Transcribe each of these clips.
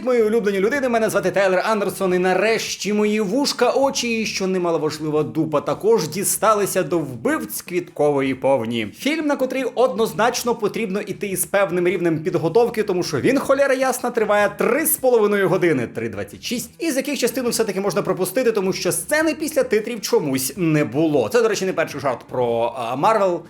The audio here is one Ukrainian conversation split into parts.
Привіт, мої улюблені людини. Мене звати Тайлер Андерсон. І нарешті мої вушка, очі, і що немало важлива дупа, також дісталися до вбивць квіткової повні. Фільм, на котрий однозначно потрібно іти із певним рівнем підготовки, тому що він, холяра ясна, триває 3,5 години, 3,26, із яких частину все-таки можна пропустити, тому що сцени після титрів чомусь не було. Це, до речі, не перший жарт про Марвел.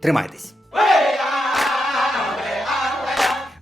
Тримайтесь.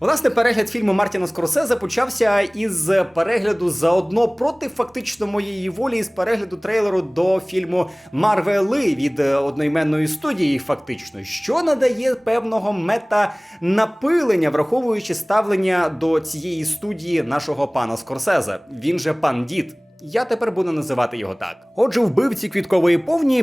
Власне, перегляд фільму Мартіна Скорсезе почався із перегляду заодно проти фактично моєї волі із перегляду трейлеру до фільму Марвели від е, одноіменної студії, фактично, що надає певного мета-напилення, враховуючи ставлення до цієї студії нашого пана Скорсезе. Він же пан Дід. Я тепер буду називати його так. Отже, вбивці квіткової повні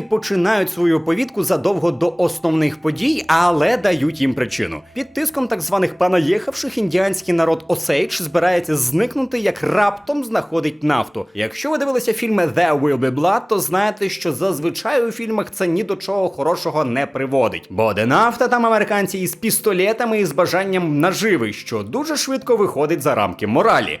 починають свою оповідку задовго до основних подій, але дають їм причину. Під тиском так званих панаєхавших індіанський народ Осейдж збирається зникнути, як раптом знаходить нафту. Якщо ви дивилися фільми There Will Be Blood, то знаєте, що зазвичай у фільмах це ні до чого хорошого не приводить. Бо де нафта там американці із пістолетами і з бажанням наживи, що дуже швидко виходить за рамки моралі.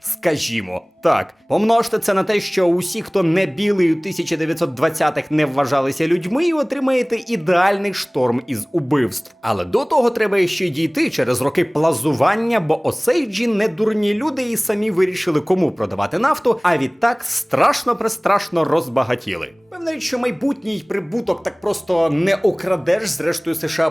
Скажімо. Так, помножте це на те, що усі, хто не білий у 1920-х не вважалися людьми, і отримаєте ідеальний шторм із убивств. Але до того треба ще й дійти через роки плазування, бо осейджі не дурні люди і самі вирішили, кому продавати нафту, а відтак страшно престрашно розбагатіли. Певне, що майбутній прибуток так просто не окрадеш. Зрештою, США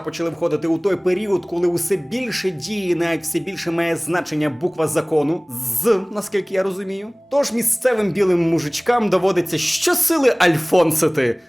почали входити у той період, коли усе більше дії, навіть все більше має значення буква закону з, наскільки я розумію. Тож місцевим білим мужичкам доводиться щосили альфонсити.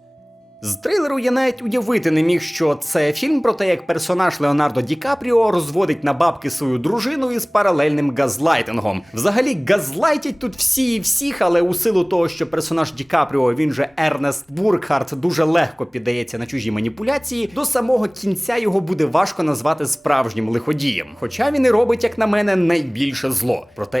З трейлеру я навіть уявити не міг, що це фільм про те, як персонаж Леонардо Ді Капріо розводить на бабки свою дружину із паралельним газлайтингом. Взагалі газлайтять тут всі і всіх, але у силу того, що персонаж Ді Капріо, він же Ернест Буркхарт, дуже легко піддається на чужі маніпуляції. До самого кінця його буде важко назвати справжнім лиходієм. Хоча він і робить, як на мене, найбільше зло. Проте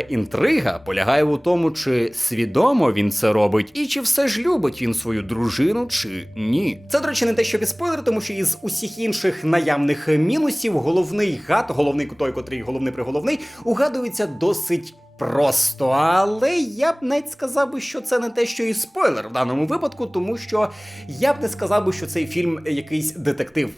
інтрига полягає у тому, чи свідомо він це робить, і чи все ж любить він свою дружину, чи ні. Це, до речі, не те, що і спойлер, тому що із усіх інших наявних мінусів головний гад, головний той, котрий головний приголовний, угадується досить. Просто, але я б навіть сказав би, що це не те, що і спойлер в даному випадку, тому що я б не сказав би, що цей фільм якийсь детектив.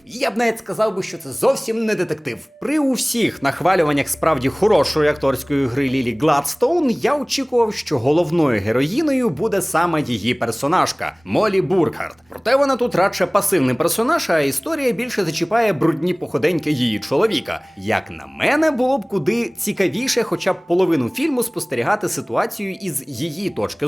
Я б навіть сказав би, що це зовсім не детектив. При усіх нахвалюваннях справді хорошої акторської гри Лілі Гладстоун, я очікував, що головною героїною буде саме її персонажка Молі Буркhardt. Проте вона тут радше пасивний персонаж, а історія більше зачіпає брудні походеньки її чоловіка. Як на мене, було б куди цікавіше, хоча б половину фільму спостерігати ситуацію із її точки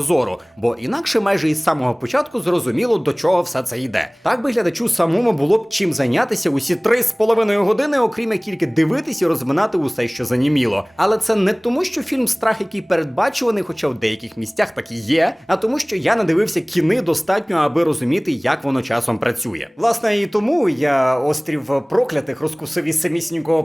зору, бо інакше майже із самого початку зрозуміло, до чого все це йде. Так би глядачу самому було б чим зайнятися усі три з половиною години, окрім як тільки дивитись і розминати усе, що заніміло. Але це не тому, що фільм страх, який передбачуваний, хоча в деяких місцях так і є, а тому, що я надивився кіни достатньо, аби розуміти, як воно часом працює. Власне, і тому я острів проклятих розкусив із самісінького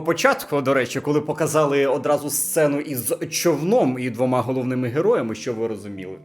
початку. До речі, коли показали одразу сцену із човном і двома головними героями, що ви розуміли.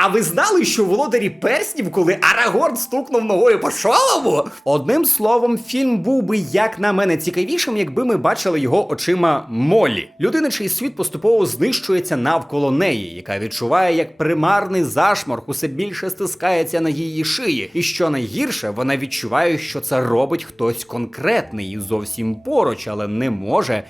А ви знали, що володарі перснів, коли Арагорн стукнув ногою по шолому? Одним словом, фільм був би, як на мене, цікавішим, якби ми бачили його очима Молі. Людини, чий світ поступово знищується навколо неї, яка відчуває, як примарний зашморг усе більше стискається на її шиї. І що найгірше, вона відчуває, що це робить хтось конкретний і зовсім поруч, але не може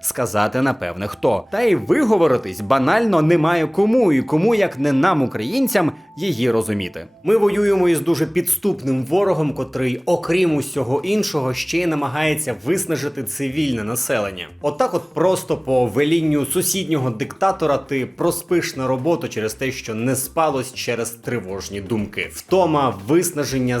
сказати напевне хто. Та й виговоритись банально немає кому, і кому, як не нам, українцям, її розуміти. Ми воюємо із дуже підступним ворогом, котрий, окрім усього іншого, ще й намагається виснажити цивільне населення. Отак, от просто по велінню сусіднього диктатора ти проспиш на роботу через те, що не спалось через тривожні думки. Втома, виснаження,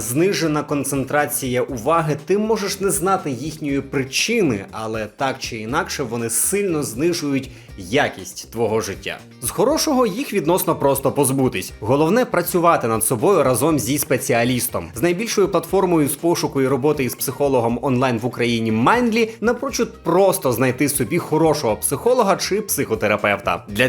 знижена концентрація уваги. Ти можеш не знати їхньої причини, але так чи інакше вони сильно знижують якість твого життя. З хорошого їх відносно просто позбутись. Головне працювати над собою разом зі спеціалістом. З найбільшою платформою з пошуку і роботи із психологом онлайн в Україні Mindly напрочуд просто знайти собі хорошого психолога чи психотерапевта. Для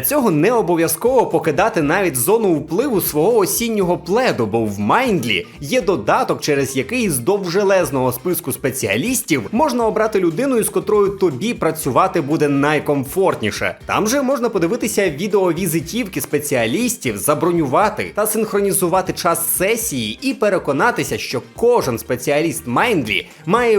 цього не обов'язково покидати навіть зону впливу свого осіннього пледу, бо в Mindly є додаток, через який з довжелезного списку спеціалістів можна обрати людину, із котрою тобі працювати буде найкомфортніше. Там же можна подивитися відеовізитівки спеціалістів, забронювати та синхронізувати час сесії і переконатися, що кожен спеціаліст Mindly має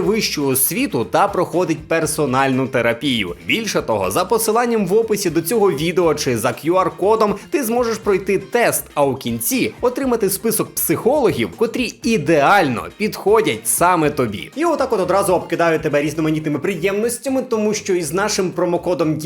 вищу освіту та проходить персональну терапію. Більше того, за посиланням в описі до цього відео чи за QR-кодом ти зможеш пройти тест, а у кінці отримати список психологів, котрі ідеально підходять саме тобі. І отак от одразу обкидаю тебе різноманітними приємностями, тому що із нашим промокодом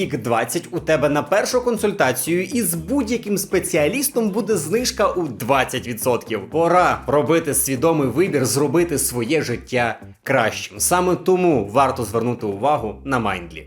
DIG20 у тебе на першу консультацію і з будь-яким спеціалістом буде знижка у 20%. Пора робити свідомий вибір, зробити своє життя кращим. Саме тому варто звернути увагу на Майндлі.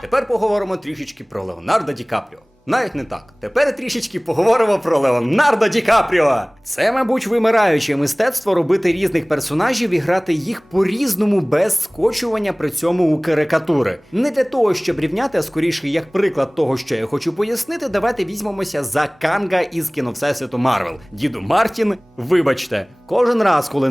Тепер поговоримо трішечки про Леонардо Ді Капріо. Навіть не так. Тепер трішечки поговоримо про Леонардо Ді Капріо. Це, мабуть, вимираюче мистецтво робити різних персонажів і грати їх по-різному без скочування при цьому у карикатури. Не для того, щоб рівняти, а скоріше, як приклад того, що я хочу пояснити, давайте візьмемося за Канга із кіно Всесвіту Марвел. Діду Мартін, вибачте, кожен раз, коли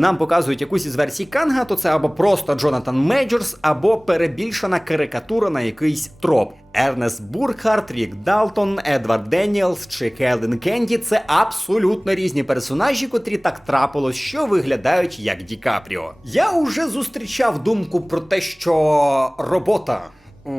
нам показують якусь із версій Канга, то це або просто Джонатан Мейджорс, або перебільшена карикатура на якийсь троп. Ернест Бурхарт, Рік Далтон, Едвард Деніелс чи Келден Кенді це абсолютно різні персонажі, котрі так трапилось, що виглядають як Ді Капріо. Я уже зустрічав думку про те, що робота у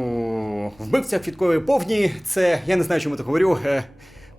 вбивцях фіткової повні це я не знаю, чому так говорю.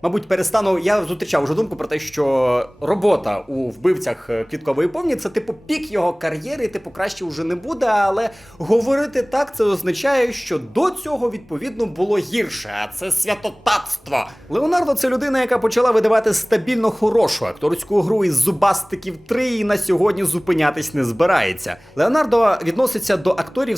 Мабуть, перестану. Я зустрічав вже думку про те, що робота у вбивцях е, квіткової повні це типу пік його кар'єри, типу краще вже не буде. Але говорити так це означає, що до цього відповідно було гірше, а це святотатство. Леонардо це людина, яка почала видавати стабільно хорошу акторську гру із зубастиків 3 і на сьогодні зупинятись не збирається. Леонардо відноситься до акторів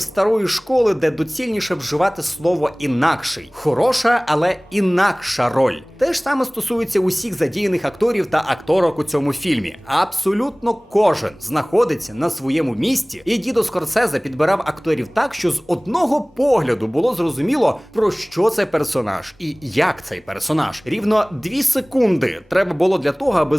старої школи, де доцільніше вживати слово інакший. Хороша, але інакша роль. Те ж саме стосується усіх задіяних акторів та акторок у цьому фільмі. Абсолютно кожен знаходиться на своєму місці, і дідо Скорсезе підбирав акторів так, що з одного погляду було зрозуміло, про що це персонаж і як цей персонаж. Рівно дві секунди треба було для того, аби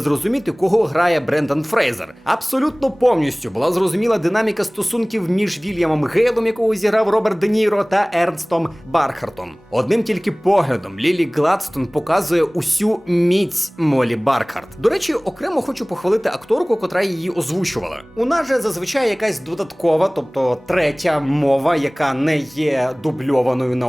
зрозуміти, кого грає Брендан Фрейзер. Абсолютно повністю була зрозуміла динаміка стосунків між Вільямом Гейлом, якого зіграв Роберт Де Ніро, та Ернстом Бархартом. Одним тільки поглядом Лілі Гладстон показує усю міць Молі Баркхарт. До речі, окремо хочу похвалити акторку, котра її озвучувала. У нас же зазвичай якась додаткова, тобто третя мова, яка не є дубльованою на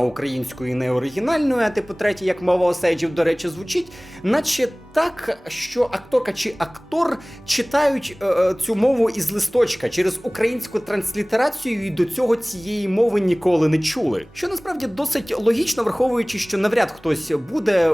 українську і не оригінальною, а типу третя, як мова осейджів, до речі, звучить, наче так, що акторка чи актор читають е, е, цю мову із листочка через українську транслітерацію і до цього цієї мови ніколи не чули. Що насправді досить логічно, враховуючи, що навряд хтось буде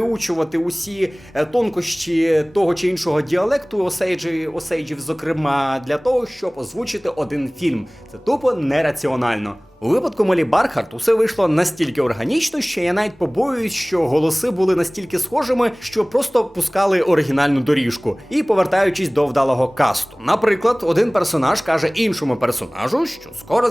виучувати усі е, тонкощі того чи іншого діалекту осейджі, осейджів, зокрема, для того, щоб озвучити один фільм. Це тупо нераціонально. У випадку Молі Бархарт усе вийшло настільки органічно, що я навіть побоююсь, що голоси були настільки схожими, що просто пускали оригінальну доріжку. І повертаючись до вдалого касту. Наприклад, один персонаж каже іншому персонажу, що скоро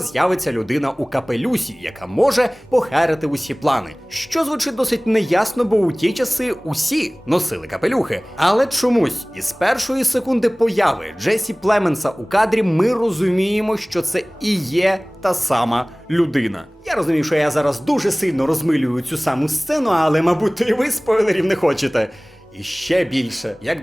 з'явиться людина у капелюсі, яка може похерити усі плани. Що звучить досить неясно, бо у ті часи усі носили капелюхи. Але чомусь із першої секунди появи Джесі Племенса у кадрі ми розуміємо, що це і є та сама людина. Я розумію, що я зараз дуже сильно розмилюю цю саму сцену, але, мабуть, і ви спойлерів не хочете. І ще більше. Як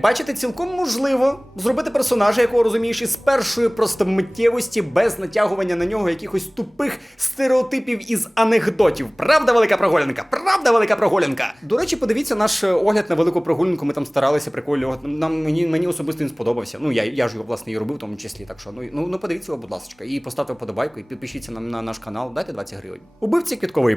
бачите, цілком можливо зробити персонажа, якого розумієш із першої просто миттєвості, без натягування на нього якихось тупих стереотипів із анекдотів. Правда, велика прогулянка? Правда, велика прогулянка? До речі, подивіться наш е, огляд на велику прогулянку. Ми там старалися прикольно. Нам мені мені особисто він сподобався. Ну я, я ж його власне і робив, в тому числі. Так що ну ну, ну подивіться його, будь ласка, і поставте вподобайку, і підпишіться на, на наш канал. Дайте 20 гривень. Убивці квіткової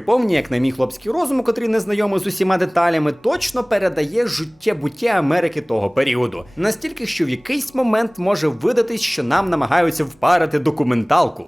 повні, як на мій хлопський розум, котрий не знайомий з усіма деталями, точно передає життя життя буття Америки того періоду. Настільки, що в якийсь момент може видатись, що нам намагаються впарити документалку,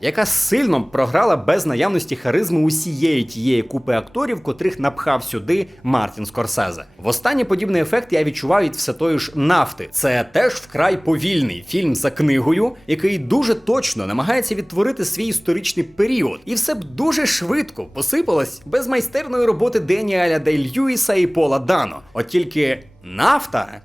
яка сильно програла без наявності харизми усієї тієї купи акторів, котрих напхав сюди Мартін Скорсезе. Востаннє подібний ефект я відчуваю від все тої ж нафти. Це теж вкрай повільний фільм за книгою, який дуже точно намагається відтворити свій історичний період, і все б дуже швидко посипалось без майстерної роботи Деніаля Дель Льюіса і Пола Дано. От тільки. Нафта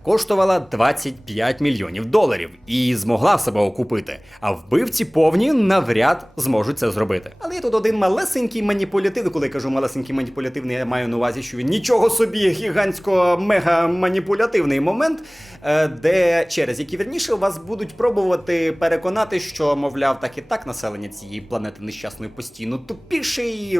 коштувала 25 мільйонів доларів і змогла себе окупити. А вбивці повні навряд зможуть це зробити. Але є тут один малесенький маніпулятив. Коли я кажу малесенький маніпулятивний, я маю на увазі, що він нічого собі гігантсько мега маніпулятивний момент, е, де через які верніше вас будуть пробувати переконати, що мовляв, так і так населення цієї планети нещасної постійно тупіше, і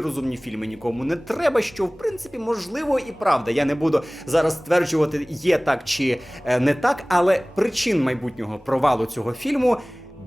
розумні фільми нікому не треба. Що в принципі можливо і правда. Я не буду зараз стверджувати є так чи е, не так, але причин майбутнього провалу цього фільму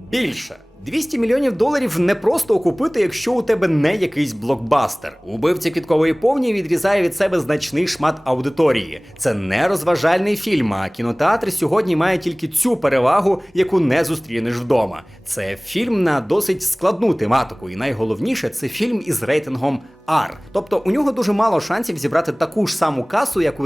більше. 200 мільйонів доларів не просто окупити, якщо у тебе не якийсь блокбастер. Убивця квіткової повні відрізає від себе значний шмат аудиторії. Це не розважальний фільм, а кінотеатр сьогодні має тільки цю перевагу, яку не зустрінеш вдома. Це фільм на досить складну тематику, і найголовніше це фільм із рейтингом R. Тобто у нього дуже мало шансів зібрати таку ж саму касу, як у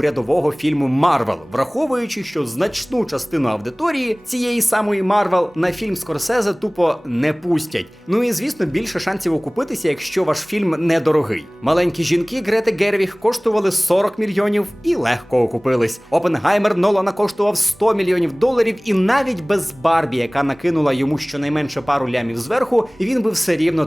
рядового фільму Марвел, враховуючи, що значну частину аудиторії цієї самої Марвел на фільм Скорсезе тупо не пустять. Ну і звісно, більше шансів окупитися, якщо ваш фільм недорогий. Маленькі жінки Грети Гервіг коштували 40 мільйонів і легко окупились. Опенгаймер Нолана коштував 100 мільйонів доларів, і навіть без Барбі, яка накинула йому щонайменше пару лямів зверху, він би все рівно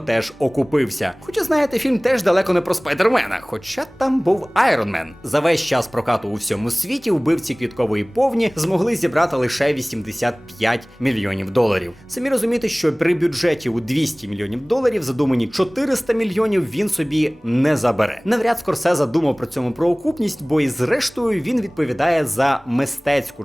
теж окупився. Хоча знаєте, фільм теж далеко не про спайдермена, хоча там був Айронмен. За весь час прокату у всьому світі вбивці квіткової повні змогли зібрати лише 85 мільйонів доларів. Самі розумієте, що при бюджеті у 200 мільйонів доларів задумані 400 мільйонів він собі не забере. Навряд Скорсезе думав про цьому про окупність, бо і зрештою він відповідає за мистецьку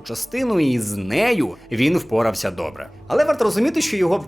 частину, і з нею він впорався добре. Але варто розуміти, що його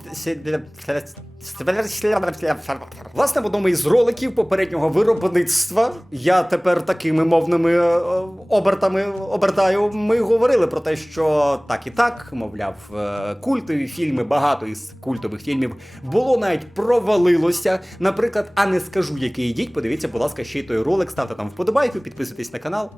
Власне, в одному із роликів попереднього виробництва я тепер такими мовними е, обертами обертаю. Ми говорили про те, що так і так, мовляв, е, культові фільми, багато із культових фільмів було навіть провалилося. Наприклад, а не скажу, який йдіть. Подивіться, будь ласка, ще й той ролик, ставте там вподобайку, підписуйтесь на канал.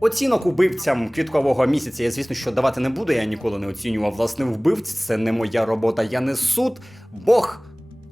20 гривень. Оцінок убивцям квіткового місяця я, звісно, що давати не буду. Я ніколи не оцінював власне вбивць. Це не моя робота, я не суд. Бог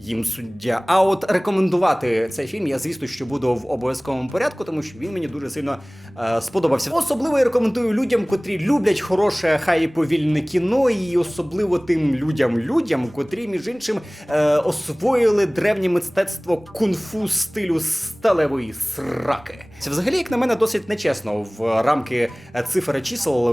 їм суддя. А от рекомендувати цей фільм я, звісно, що буду в обов'язковому порядку, тому що він мені дуже сильно е, сподобався. Особливо я рекомендую людям, котрі люблять хороше, хай повільне кіно, і особливо тим людям-людям, котрі, між іншим, е, освоїли древнє мистецтво кунг-фу стилю сталевої сраки. Це взагалі, як на мене, досить нечесно в рамки е, цифр і чисел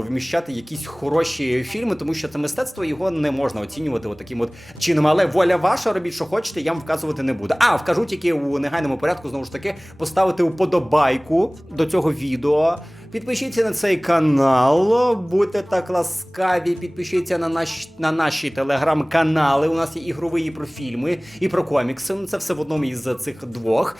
вміщати якісь хороші фільми, тому що це мистецтво його не можна оцінювати отаким от чином. Але воля ваша, робіть, що хочете, я вам вказувати не буду. А вкажу тільки у негайному порядку, знову ж таки, поставити уподобайку до цього відео. Підпишіться на цей канал, будьте так ласкаві, підпишіться на наш на наші телеграм-канали. У нас є ігровий і про фільми, і про комікси. Це все в одному із цих двох.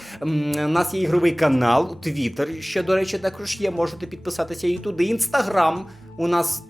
У нас є ігровий канал, Твіттер ще, до речі, також є. Можете підписатися і туди. Інстаграм у нас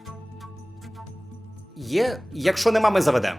є. Якщо нема, ми заведемо.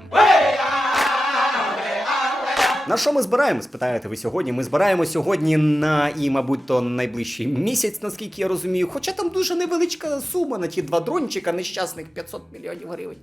На що ми збираємо? Спитаєте ви сьогодні? Ми збираємо сьогодні на і, мабуть, то найближчий місяць, наскільки я розумію. Хоча там дуже невеличка сума на ті два дрончика нещасних 500 мільйонів гривень.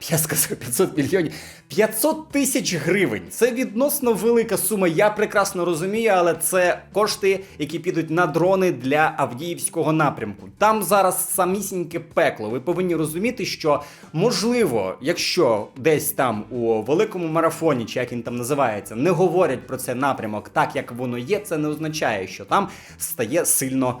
Я сказав 500 мільйонів. 500 тисяч гривень. Це відносно велика сума. Я прекрасно розумію, але це кошти, які підуть на дрони для Авдіївського напрямку. Там зараз самісіньке пекло. Ви повинні розуміти, що можливо, якщо десь там у великому марафоні, чи як він там називається, не говорять про цей напрямок так, як воно є, це не означає, що там стає сильно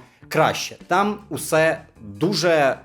краще. Там усе дуже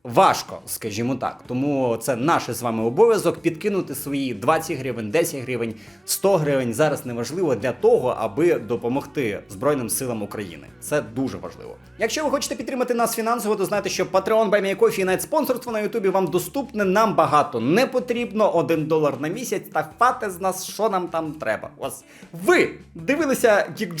важко, скажімо так. Тому це наш з вами обов'язок підкинути свої 20 гривень, 10 гривень, 100 гривень. Зараз неважливо для того, аби допомогти Збройним силам України. Це дуже важливо. Якщо ви хочете підтримати нас фінансово, то знайте, що Patreon, BuyMeACoffee і навіть спонсорство на Ютубі вам доступне. Нам багато не потрібно. Один долар на місяць. Та хвати з нас, що нам там треба. Ось ви дивилися Geek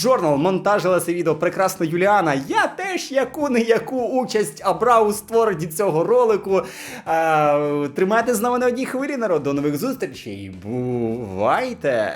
Journal, монтажила це відео прекрасна Юліана. Я теж яку не яку участь обрав у створенні цього ролику. А, тримайте з нами на одній хвилі, народ. До нових зустрічей. Бувайте!